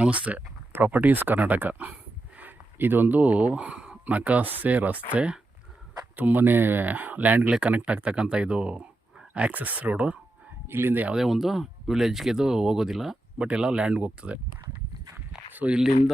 ನಮಸ್ತೆ. ಪ್ರಾಪರ್ಟೀಸ್ ಕರ್ನಾಟಕ. ಇದೊಂದು ನಕಾಸೆ ರಸ್ತೆ. ತುಂಬಾ ಲ್ಯಾಂಡ್ಗಳಿಗೆ ಕನೆಕ್ಟ್ ಆಗ್ತಕ್ಕಂಥ ಇದು ಆ್ಯಕ್ಸಸ್ ರೋಡು ಇಲ್ಲಿಂದ ಯಾವುದೇ ಒಂದು ವಿಲೇಜ್ಗೆ ಇದು ಹೋಗೋದಿಲ್ಲ ಬಟ್ ಎಲ್ಲ ಲ್ಯಾಂಡ್ಗೆ ಹೋಗ್ತದೆ. ಸೊ ಇಲ್ಲಿಂದ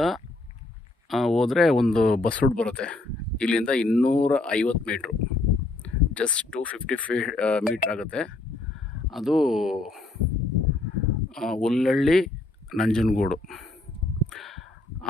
ಹೋದರೆ ಒಂದು ಬಸ್ ರೂಟ್ ಬರುತ್ತೆ. ಇಲ್ಲಿಂದ ಇನ್ನೂರ ಐವತ್ತು ಮೀಟ್ರು ಜಸ್ಟ್ ಟು ಫಿಫ್ಟಿ ಫೀ ಮೀಟ್ರ್ ಆಗುತ್ತೆ. ಅದು ಉಲ್ಲಳ್ಳಿ ನಂಜನಗೂಡು.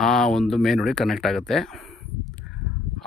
ಆ ಒಂದು ಮೇನ್ ರೋಡಿಗೆ ಕನೆಕ್ಟ್ ಆಗುತ್ತೆ.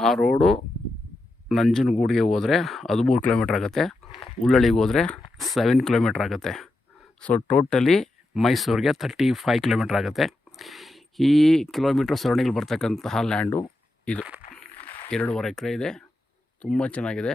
ಆ ರೋಡು ನಂಜನಗೂಡಿಗೆ ಹೋದರೆ ಹದಿಮೂರು ಕಿಲೋಮೀಟ್ರ್ ಆಗುತ್ತೆ. ಉಳ್ಳಳ್ಳಿಗೆ ಹೋದರೆ ಸೆವೆನ್ ಕಿಲೋಮೀಟ್ರ್ ಆಗುತ್ತೆ. ಸೊ ಟೋಟಲಿ ಮೈಸೂರಿಗೆ ತರ್ಟಿ ಫೈವ್ ಕಿಲೋಮೀಟ್ರ್ ಆಗುತ್ತೆ. ಈ ಕಿಲೋಮೀಟ್ರ್ ಸರೌಂಡಿಂಗಲ್ಲಿ ಬರ್ತಕ್ಕಂತಹ ಲ್ಯಾಂಡು ಇದು. ಎರಡೂವರೆ ಎಕರೆ ಇದೆ. ತುಂಬ ಚೆನ್ನಾಗಿದೆ.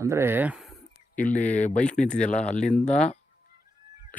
ಅಂದರೆ ಇಲ್ಲಿ ಬೈಕ್ ನಿಂತಿದೆಯಲ್ಲ, ಅಲ್ಲಿಂದ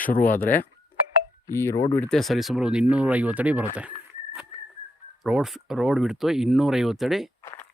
ಶುರುವಾದರೆ ಈ ರೋಡ್ ಬಿಡ್ತೆ ಸರಿಸುಮಾರು ಒಂದು ಇನ್ನೂರ ಐವತ್ತು ಅಡಿ ಬರುತ್ತೆ. ರೋಡ್ ರೋಡ್ ಬಿಡ್ತು ಇನ್ನೂರೈವತ್ತು ಅಡಿ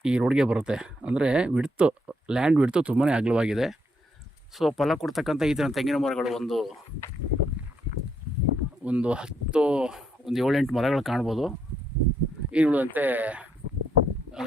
ಈ ರೋಡ್ಗೆ ಬರುತ್ತೆ. ಅಂದರೆ ಬಿಡ್ತು ಲ್ಯಾಂಡ್ ಬಿಡ್ತು ತುಂಬಾ ಅಗಲವಾಗಿದೆ. ಸೊ ಫಲ ಕೊಡ್ತಕ್ಕಂಥ ಈ ಥರ ತೆಂಗಿನ ಮರಗಳು ಒಂದು ಒಂದು ಹತ್ತು, ಒಂದು ಏಳೆಂಟು ಮರಗಳು ಕಾಣ್ಬೋದು. ಉಳಿದಂತೆ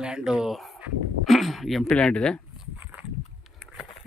ಲ್ಯಾಂಡು ಎಂಟಿ ಲ್ಯಾಂಡ್ ಇದೆ.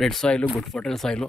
Red soil good fertile soil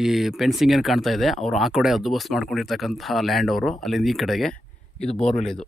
ಈ ಪೆನ್ಸಿಂಗ್ ಏನು ಕಾಣ್ತಾ ಇದೆ, ಅವರು ಆ ಕಡೆ ಹದ್ದುಬಸ್ತು ಮಾಡ್ಕೊಂಡಿರ್ತಕ್ಕಂತಹ ಲ್ಯಾಂಡ್ ಅವರು ಅಲ್ಲಿಂದ ಈ ಕಡೆಗೆ. ಇದು ಬೋರ್ವೆಲ್ ಇದು.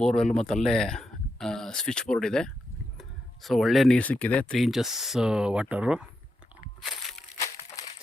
ಬೋರ್ವೆಲ್ ಮತ್ತು ಅಲ್ಲೇ ಸ್ವಿಚ್ ಬೋರ್ಡ್ ಇದೆ. ಸೊ ಒಳ್ಳೆ ನೀರು ಸಿಕ್ಕಿದೆ ತ್ರೀ ಇಂಚಸ್ ವಾಟರು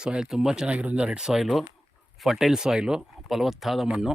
ಸಾಯಿಲ್ ತುಂಬ ಚೆನ್ನಾಗಿರೋದ್ರಿಂದ ರೆಡ್ ಸಾಯಿಲು ಫರ್ಟೈಲ್ ಸಾಯಿಲು ಫಲವತ್ತಾದ ಮಣ್ಣು.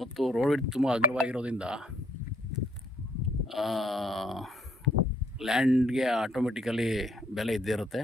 ಮತ್ತು ರೋಡ್ ತುಂಬ ಅಗಲವಾಗಿರೋದ್ರಿಂದ ಲ್ಯಾಂಡ್ಗೆ ಆಟೋಮೆಟಿಕಲಿ ಬೆಲೆ ಇದ್ದೇ ಇರುತ್ತೆ.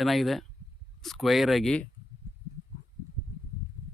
ಚೆನ್ನಾಗಿದೆ. ಸ್ಕ್ವೇರಾಗಿ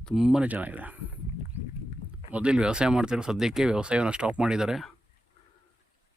ತುಂಬಾ ಚೆನ್ನಾಗಿದೆ. ಮೊದಲು ವ್ಯವಸಾಯ ಮಾಡ್ತಿರೋ ಸದ್ಯಕ್ಕೆ ವ್ಯವಸಾಯವನ್ನು ಸ್ಟಾಪ್ ಮಾಡಿದ್ದಾರೆ.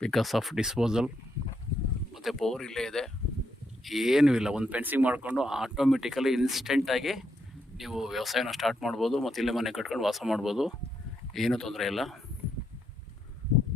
ಬಿಕಾಸ್ ಆಫ್ ಡಿಸ್ಪೋಸಲ್ ಮತ್ತು ಪವರ್ ಇಲ್ಲೇ ಇದೆ. ಏನೂ ಇಲ್ಲ. ಒಂದು ಫೆನ್ಸಿಂಗ್ ಮಾಡಿಕೊಂಡು ಆಟೋಮೆಟಿಕಲಿ ಇನ್ಸ್ಟೆಂಟಾಗಿ ನೀವು ವ್ಯವಸಾಯನ ಸ್ಟಾರ್ಟ್ ಮಾಡ್ಬೋದು. ಮತ್ತು ಇಲ್ಲೇ ಮನೆ ಕಟ್ಕೊಂಡು ವಾಸ ಮಾಡ್ಬೋದು. ಏನೂ ತೊಂದರೆ ಇಲ್ಲ.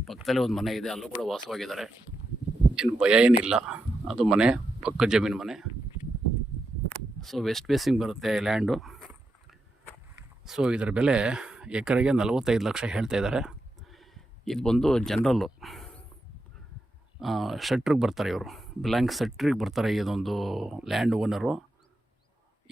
ಪಕ್ಕದಲ್ಲೇ ಒಂದು ಮನೆ ಇದೆ. ಅಲ್ಲೂ ಕೂಡ ವಾಸವಾಗಿದ್ದಾರೆ. ಏನು ಭಯ ಏನಿಲ್ಲ. ಅದು ಮನೆ, ಪಕ್ಕ ಜಮೀನು ಮನೆ. ಸೊ ವೆಸ್ಟ್ ಫೇಸಿಂಗ್ ಬರುತ್ತೆ ಲ್ಯಾಂಡು ಸೊ ಇದರ ಬೆಲೆ ಎಕರೆಗೆ ನಲವತ್ತೈದು ಲಕ್ಷ ಹೇಳ್ತಾ ಇದ್ದಾರೆ. ಇದು ಬಂದು ಜನರಲ್ಲು ಶೆಟ್ರಿಗೆ ಬರ್ತಾರೆ ಇವರು. ಬ್ಲ್ಯಾಂಕ್ ಸೆಟ್ರಿಗೆ ಬರ್ತಾರೆ ಇದೊಂದು ಲ್ಯಾಂಡ್ ಓನರು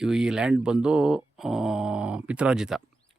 ಇವು ಈ ಲ್ಯಾಂಡ್ ಬಂದು ಪಿತ್ರಾಜಿತ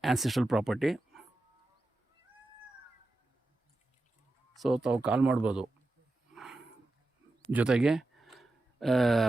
ಆ್ಯನ್ಸಿಸ್ಟ್ರಲ್ ಪ್ರಾಪರ್ಟಿ ಸೊ ತಾವು ಕಾಲ್ ಮಾಡ್ಬೋದು. ಜೊತೆಗೆ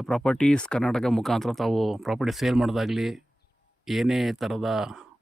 ಪ್ರಾಪರ್ಟೀಸ್ ಕರ್ನಾಟಕ ಮುಖಾಂತರ ತಾವು ಪ್ರಾಪರ್ಟಿ ಸೇಲ್ ಮಾಡೋದಾಗಲಿ, ಏನೇ ಥರದ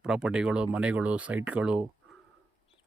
ಪ್ರಾಪರ್ಟಿಗಳು ಮನೆಗಳು ಸೈಟ್ಗಳು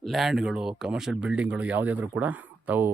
ಲ್ಯಾಂಡ್ಗಳು ಕಮರ್ಷಿಯಲ್ ಬಿಲ್ಡಿಂಗ್ಗಳು ಯಾವುದೇ ಕೂಡ ತಾವು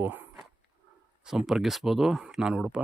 ಸಂಪರ್ಕಿಸ್ಬೋದು. ನಾನು Udupa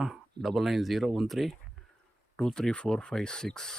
double nine zero one three two three four five six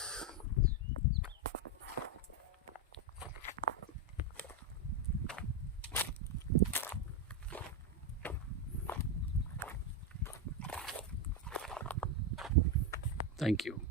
Thank you.